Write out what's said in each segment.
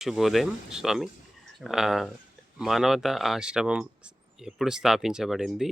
శుభోదయం స్వామి. మానవతా ఆశ్రమం ఎప్పుడు స్థాపించబడింది?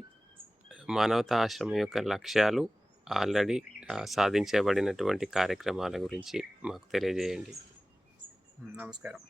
మానవతా ఆశ్రమం యొక్క లక్ష్యాలు ఆల్రెడీ సాధించబడినటువంటి కార్యక్రమాల గురించి మాకు తెలియజేయండి. నమస్కారం.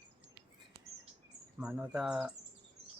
మానవత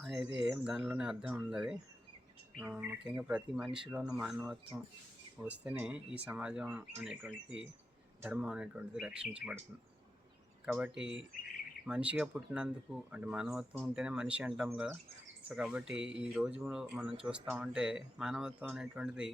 అనేది దానిలోనే అర్థం ఉన్నది. ముఖ్యంగా ప్రతి మనిషిలోనూ మానవత్వం వస్తేనే ఈ సమాజం అనేటువంటిది ధర్మం అనేటువంటిది రక్షించబడుతుంది. కాబట్టి మనిషిగా పుట్టినందుకు అంటే మానవత్వం ఉంటేనే మనిషి అంటాం కదా. సో కాబట్టి ఈ రోజు మనం చూస్తామంటే మానవత్వం అనేటువంటిది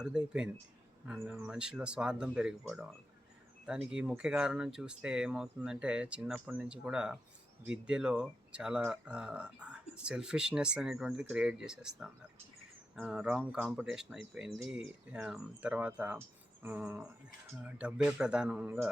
అరుదైపోయింది. అండ్ మనిషిలో స్వార్థం పెరిగిపోవడం దానికి ముఖ్య కారణం చూస్తే ఏమవుతుందంటే చిన్నప్పటి నుంచి కూడా విద్యలో చాలా సెల్ఫిష్నెస్ అనేటువంటిది క్రియేట్ చేసేస్తూ ఉన్నారు. రాంగ్ కాంపిటీషన్ అయిపోయింది. తర్వాత డబ్బే ప్రధానంగా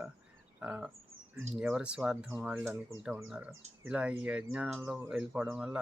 ఎవరి స్వార్థం వాళ్ళు అనుకుంటూ ఉన్నారు. ఇలా ఈ అజ్ఞానంలో వెళ్ళిపోవడం వల్ల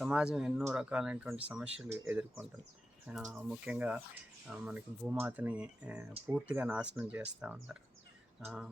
సమాజం ఎన్నో రకాలైనటువంటి సమస్యలు ఎదుర్కొంటుంది. ముఖ్యంగా మనకి భూమాతని పూర్తిగా నాశనం చేస్తూ ఉన్నారు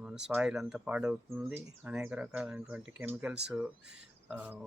మన సాయిల్ అంతా పాడవుతుంది. అనేక రకాలైనటువంటి కెమికల్స్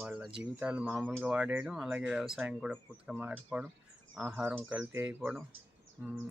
వాళ్ళ జీవితాలు మామూలుగా వాడేయడం అలాగే వ్యవసాయం కూడా పూర్తిగా మారిపోవడం ఆహారం కల్తీ అయిపోవడం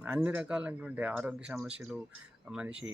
అన్ని రకాలైనటువంటి ఆరోగ్య సమస్యలు మనిషి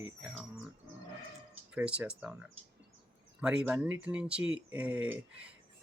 ఫేస్ చేస్తూ ఉన్నాడు. మరి ఇవన్నిటి నుంచి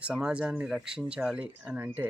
సమాజాన్ని రక్షించాలి అని అంటే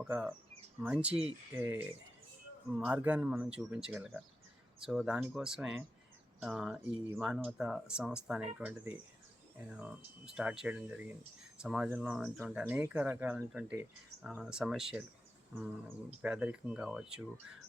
ఒక మంచి మార్గాన్ని మనం చూపించగలగాలి. సో దానికోసమే ఈ మానవత సంస్థ అనేటువంటిది స్టార్ట్ చేయడం జరిగింది. సమాజంలో ఉన్నటువంటి అనేక రకాలైనటువంటి సమస్యలు పేదరికం కావచ్చు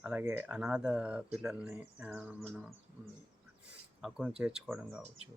అలాగే అనాథ పిల్లల్ని మనం హక్కును చేర్చుకోవడం కావచ్చు.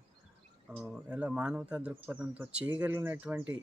ఇలా మానవతా దృక్పథంతో చేయగలిగినటువంటి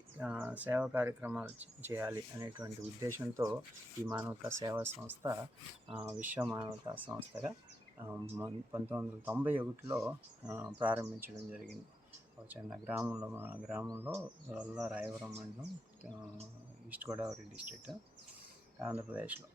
సేవా కార్యక్రమాలు చేయాలి అనేటువంటి ఉద్దేశంతో ఈ మానవతా సేవా సంస్థ విశ్వ మానవతా సంస్థగా పంతొమ్మిది వందల తొంభై ఒకటిలో ప్రారంభించడం జరిగింది. ఒక చిన్న గ్రామంలో మా గ్రామంలో వల్ల రాయవరం మండలం ఈస్ట్ గోదావరి డిస్ట్రిక్ట్ ఆంధ్రప్రదేశ్లో.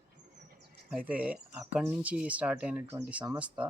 అయితే అక్కడి నుంచి స్టార్ట్ అయినటువంటి సంస్థ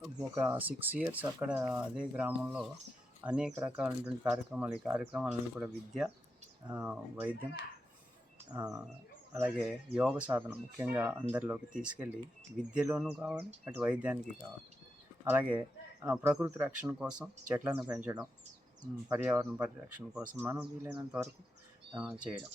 ఒక సిక్స్ ఇయర్స్ అక్కడ అదే గ్రామంలో అనేక రకాలైనటువంటి కార్యక్రమాలు ఈ కార్యక్రమాలను కూడా విద్య వైద్యం అలాగే యోగ సాధన ముఖ్యంగా అందరిలోకి తీసుకెళ్ళి విద్యలోనూ కావాలి అటు వైద్యానికి కావాలి. అలాగే ప్రకృతి రక్షణ కోసం చెట్లను పెంచడం పర్యావరణ పరిరక్షణ కోసం మనం వీలైనంత వరకు చేయడం.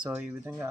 సో ఈ విధంగా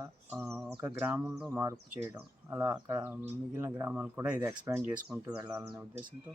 ఒక గ్రామంలో మార్పు చేయడం అలా అక్కడ మిగిలిన గ్రామాలు కూడా ఇది ఎక్స్పాండ్ చేసుకుంటూ వెళ్ళాలనే ఉద్దేశంతో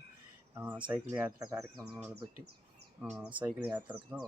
సైకిల్ యాత్ర కార్యక్రమం మొదలుపెట్టి సైకిల్ యాత్రతో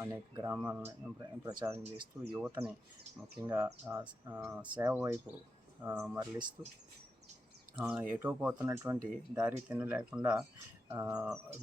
అనేక గ్రామాలను ప్రచారం చేస్తూ యువతని ముఖ్యంగా సేవ వైపు మరలిస్తూ ఎటో పోతున్నటువంటి దారి తెన్ను లేకుండా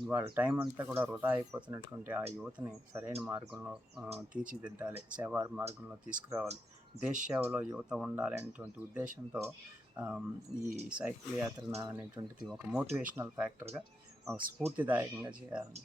వాళ్ళ టైం అంతా కూడా వృధా అయిపోతున్నటువంటి ఆ యువతని సరైన మార్గంలో తీర్చిదిద్దాలి సేవా మార్గంలో తీసుకురావాలి. దేశ సేవలో యువత ఉండాలి అనేటువంటి ఉద్దేశంతో ఈ సైకిల్ యాత్ర అనేటువంటిది ఒక మోటివేషనల్ ఫ్యాక్టర్గా స్ఫూర్తిదాయకంగా చేయాలని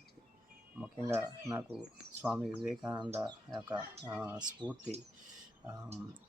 ముఖ్యంగా నాకు స్వామి వివేకానంద యొక్క స్ఫూర్తి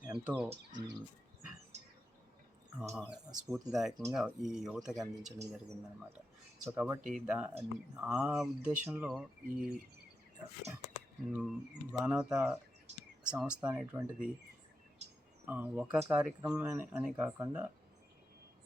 ఎంతో స్ఫూర్తిదాయకంగా ఈ యువతకి అందించడం జరిగిందనమాట సో కాబట్టి దా ఆ ఉద్దేశంలో ఈ మానవత సంస్థ అనేటువంటిది ఒక కార్యక్రమం అని కాకుండా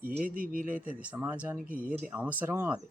ఏది వీలైతే అది సమాజానికి ఏది అవసరమో అది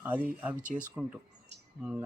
అది అవి చేసుకుంటూ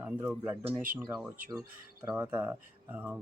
అందులో బ్లడ్ డొనేషన్ కావచ్చు తర్వాత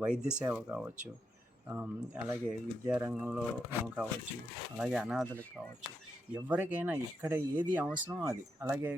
వైద్య సేవ కావచ్చు అలాగే విద్యారంగంలో కావచ్చు అలాగే అనాథలకు కావచ్చు ఎవరికైనా ఎక్కడ ఏది అవసరమో అది. అలాగే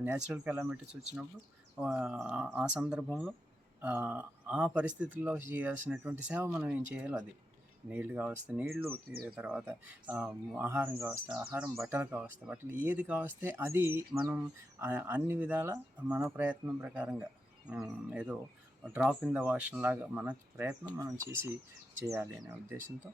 న్యాచురల్ కెలామిటీస్ వచ్చినప్పుడు ఆ, సందర్భంలో ఆ, పరిస్థితుల్లో చేయాల్సినటువంటి సేవ మనం ఏం చేయాలో అది. నీళ్ళు కావస్తే నీళ్ళు తర్వాత ఆహారం కావస్తే ఆహారం బట్టలు కావస్తే బట్టలు ఏది కావస్తే అది మనం అన్ని విధాల మన ప్రయత్నం ప్రకారంగా ఏదో డ్రాప్ ఇన్ ద వాషన్ లాగా మన ప్రయత్నం మనం చేసి చేయాలి అనే ఉద్దేశంతో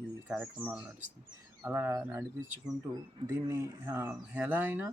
ఈ కార్యక్రమాలు నడుస్తుంది అలా నడిపించుకుంటూ దీన్ని ఎలా అయినా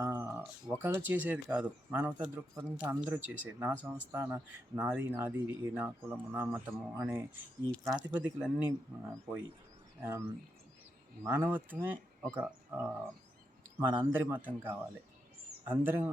ఒకరు ఒకళ్ళు చేసేది కాదు. మానవతా దృక్పథంతో అందరూ చేసేది. నా సంస్థ నా నాది నాది నా కులము నా మతము అనే ఈ ప్రాతిపదికలన్నీ పోయి మానవత్వమే ఒక మనందరి మతం కావాలి. అందరం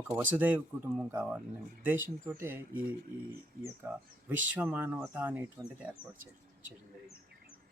ఒక వసుదైవ కుటుంబం కావాలనే ఉద్దేశంతో ఈ ఈ ఈ యొక్క విశ్వ మానవత అనేటువంటిది ఏర్పాటు చేయడం జరిగింది.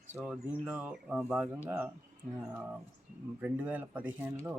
సో దీనిలో భాగంగా రెండు వేల పదిహేనులో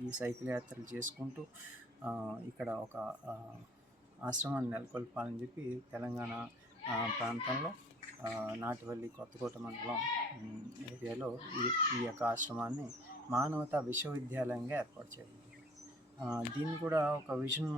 ఈ సైకిల్ యాత్రలు చేసుకుంటూ ఇక్కడ ఒక ఆశ్రమాన్ని నెలకొల్పాలని చెప్పి తెలంగాణ ప్రాంతంలో నాటివల్లి కొత్తకోట మండలం ఏరియాలో ఈ ఈ యొక్క ఆశ్రమాన్ని మానవతా విశ్వవిద్యాలయంగా ఏర్పాటు చేయాలి. దీన్ని కూడా ఒక విజన్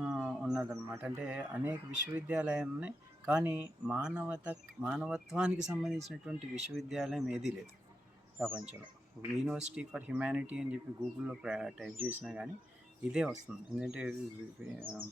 ఉన్నదన్నమాట. అంటే అనేక విశ్వవిద్యాలయాన్ని కానీ మానవత మానవత్వానికి సంబంధించినటువంటి విశ్వవిద్యాలయం ఏదీ లేదు ప్రపంచంలో. యూనివర్సిటీ ఫర్ హ్యుమానిటీ అని చెప్పి గూగుల్లో టైప్ చేసినా కానీ ఇదే వస్తుంది. ఎందుకంటే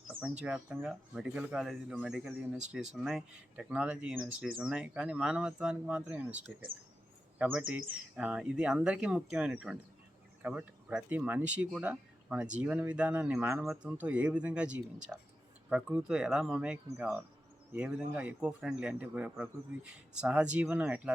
ప్రపంచవ్యాప్తంగా మెడికల్ కాలేజీలు మెడికల్ యూనివర్సిటీస్ ఉన్నాయి టెక్నాలజీ యూనివర్సిటీస్ ఉన్నాయి కానీ మానవత్వానికి మాత్రం యూనివర్సిటీ లేదు. కాబట్టి ఇది అందరికీ ముఖ్యమైనటువంటిది. కాబట్టి ప్రతి మనిషి కూడా మన జీవన విధానాన్ని మానవత్వంతో ఏ విధంగా జీవించాలి ప్రకృతితో ఎలా మమేకం కావాలి ఏ విధంగా ఎకో ఫ్రెండ్లీ అంటే ప్రకృతి సహజీవనం ఎట్లా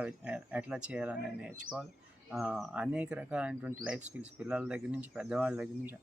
ఎట్లా చేయాలని నేర్చుకోవాలి. అనేక రకాలైనటువంటి లైఫ్ స్కిల్స్ పిల్లల దగ్గర నుంచి పెద్దవాళ్ళ దగ్గర నుంచి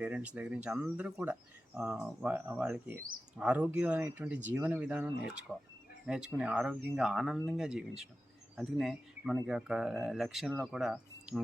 పేరెంట్స్ దగ్గర నుంచి అందరూ కూడా వా- వాళ్ళకి ఆరోగ్యమైనటువంటి జీవన విధానం నేర్చుకోవాలి. నేర్చుకుని ఆరోగ్యంగా ఆనందంగా జీవించడం. అందుకనే మనకి ఒక లక్ష్యంలో కూడా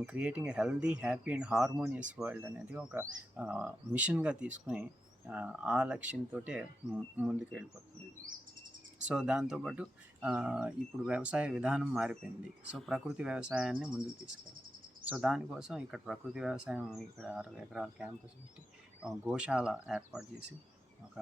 creating a healthy happy and harmonious world అనేది ఒక మిషన్గా తీసుకుని ఆ, ఆ లక్ష్యంతో ముందుకు వెళ్ళిపోతుంది సో దాంతోపాటు ఇప్పుడు వ్యవసాయ విధానం మారిపోయింది. సో ప్రకృతి వ్యవసాయాన్ని ముందుకు తీసుకెళ్ళాలి సో దానికోసం ఇక్కడ ప్రకృతి వ్యవసాయం ఇక్కడ అరవై ఎకరాల క్యాంపస్ పెట్టి గోశాల ఏర్పాటు చేసి ఒక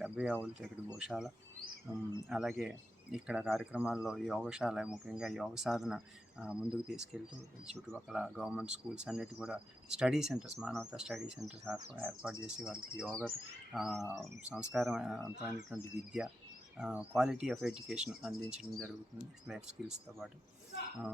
డెబ్బై ఆవులతో ఇక్కడ గోశాల అలాగే ఇక్కడ కార్యక్రమాల్లో యోగశాల ముఖ్యంగా యోగ సాధన ముందుకు తీసుకెళ్తూ చుట్టుపక్కల గవర్నమెంట్ స్కూల్స్ అన్నిటి కూడా స్టడీ సెంటర్స్ మానవతా స్టడీ సెంటర్స్ ఏర్పాటు చేసి వాళ్ళకి యోగ సంస్కారం సంస్కారవంతమైనటువంటి విద్య క్వాలిటీ ఆఫ్ ఎడ్యుకేషన్ అందించడం జరుగుతుంది లైఫ్ స్కిల్స్తో పాటు.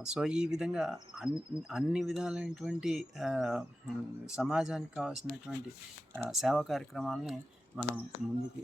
సో ఈ విధంగా అన్ని అన్ని విధాలైనటువంటి సమాజానికి కావాల్సినటువంటి సేవా కార్యక్రమాలని మనం ముందుకు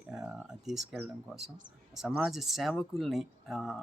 తీసుకెళ్ళడం కోసం సమాజ సేవకుల్ని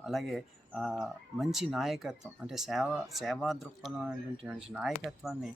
అలాగే మంచి నాయకత్వం అంటే సేవ సేవా దృక్పథం అనేటువంటి నాయకత్వాన్ని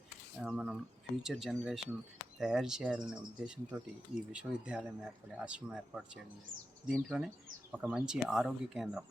మనం ఫ్యూచర్ జనరేషన్ తయారు చేయాలనే ఉద్దేశంతో ఈ విశ్వవిద్యాలయం ఏర్పడి ఆశ్రమం ఏర్పాటు చేయడం జరిగింది. దీంట్లోనే ఒక మంచి ఆరోగ్య కేంద్రం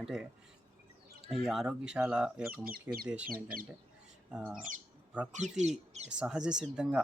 అంటే ఈ ఆరోగ్యశాల యొక్క ముఖ్య ఉద్దేశం ఏంటంటే ప్రకృతి సహజ సిద్ధంగా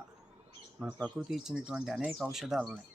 మన ప్రకృతి ఇచ్చినటువంటి అనేక ఔషధాలు ఉన్నాయి.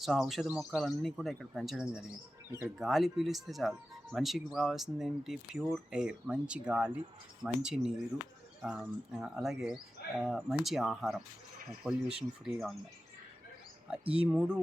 సో ఆ ఔషధ మొక్కలన్నీ కూడా ఇక్కడ పెంచడం జరిగింది. ఇక్కడ గాలి పీలిస్తే చాలు. మనిషికి కావాల్సింది ఏంటి? Pure air. మంచి గాలి మంచి నీరు అలాగే మంచి ఆహారం. పొల్యూషన్ ఫ్రీగా ఉంది ఈ మూడు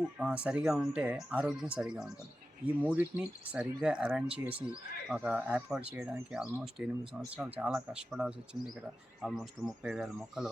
సరిగా ఉంటే ఆరోగ్యం సరిగా ఉంటుంది. ఈ మూడింటిని సరిగ్గా అరేంజ్ చేసి ఒక ఏర్పాటు చేయడానికి ఆల్మోస్ట్ ఎనిమిది సంవత్సరాలు చాలా కష్టపడాల్సి వచ్చింది. ఇక్కడ ఆల్మోస్ట్ ముప్పై వేల మొక్కలు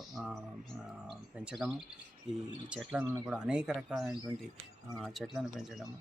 పెంచడము ఈ చెట్లను కూడా అనేక రకాలైనటువంటి చెట్లను పెంచడము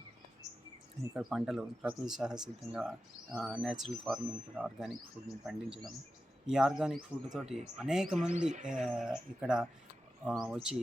ఇక్కడ పంటలు ప్రకృతి సహసిద్ధంగా నేచురల్ ఫార్మింగ్ కూడా ఆర్గానిక్ ఫుడ్ని పండించడం ఈ ఆర్గానిక్ ఫుడ్ తోటి అనేక మంది ఇక్కడ వచ్చి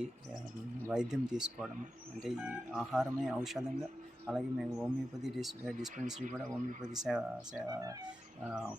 వైద్యం తీసుకోవడం అంటే ఈ ఆహారమే ఔషధంగా అలాగే మేము హోమియోపతి డిస్ డిస్పెన్సరీ కూడా హోమియోపతి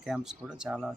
క్యాంప్స్ కూడా చాలా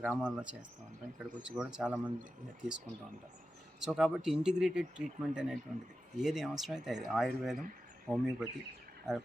గ్రామాల్లో చేస్తూ ఉంటాం. ఇక్కడికి వచ్చి కూడా చాలామంది తీసుకుంటూ ఉంటారు సో కాబట్టి ఇంటిగ్రేటెడ్ ట్రీట్మెంట్ అనేటువంటిది ఏది అవసరమైతే అది ఆయుర్వేదం హోమియోపతి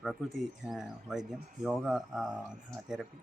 ప్రకృతి వైద్యం యోగా థెరపీ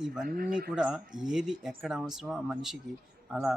ఇవన్నీ కూడా ఏది ఎక్కడ అవసరమో మనిషికి అలా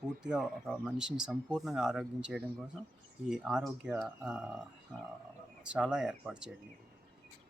పూర్తిగా ఒక మనిషిని సంపూర్ణంగా ఆరోగ్యం చేయడం కోసం ఈ ఆరోగ్య చాలా ఏర్పాటు చేయడం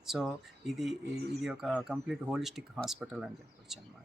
సో ఇది ఇది ఒక కంప్లీట్ హోలిస్టిక్ హాస్పిటల్ అని చెప్పొచ్చు అనమాట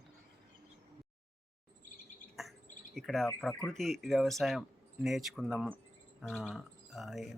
ఇక్కడ ప్రకృతి వ్యవసాయం నేర్చుకుందాము.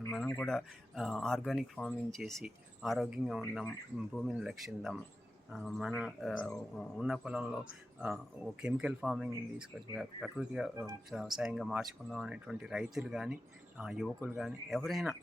మనం కూడా ఆర్గానిక్ ఫార్మింగ్ చేసి ఆరోగ్యంగా ఉందాం భూమిని రక్షిద్దాము మన ఉన్న పొలంలో కెమికల్ ఫార్మింగ్ తీసుకొచ్చి ప్రకృతి వ్యవసాయంగా మార్చుకుందాం అనేటువంటి రైతులు కానీ యువకులు కానీ ఎవరైనా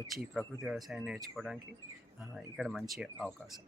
వచ్చి ప్రకృతి వ్యవసాయం నేర్చుకోవడానికి ఇక్కడ మంచి అవకాశం.